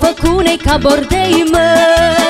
făcunei ca bordei măi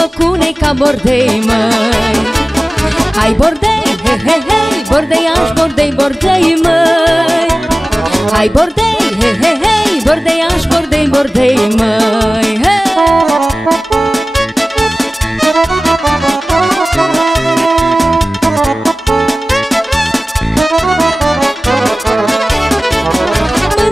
măi Și-a făcunei ca bordei măi. Hai bordei, he he he, bordeiaș, bordei, bordei măi. Hai bordei, he he he, bordeiaș, bordei, bordei măi hey!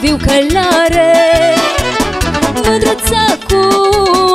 viu călare Mândruța cu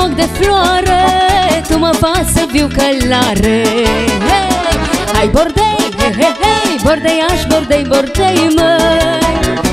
ochi de floare Tu mă faci să viu călare hey! Hai bordei, he he he, bordeiaș, bordei, bordei măi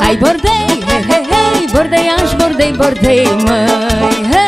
Hai bordei, he he he, bordeiaș, bordei, bordei măi hey!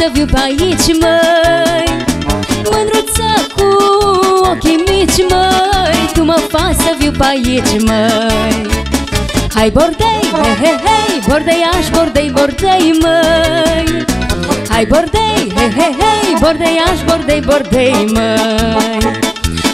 Să viu pe aici, măi. Mândruța cu ochii mici, măi. Tu mă faci să viu pe aici, măi. Hai bordei, he he he, bordeiaș, bordei, bordei, măi. Hai bordei, he he he, bordeiaș, bordei, bordei, măi.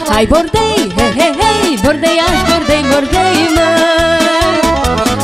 Hai bordei, he he he, bordeiaș, bordei, bordei, măi.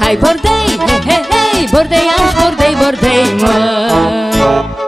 Hai bordei, he he he, bordeiaș, bordei, bordei, măi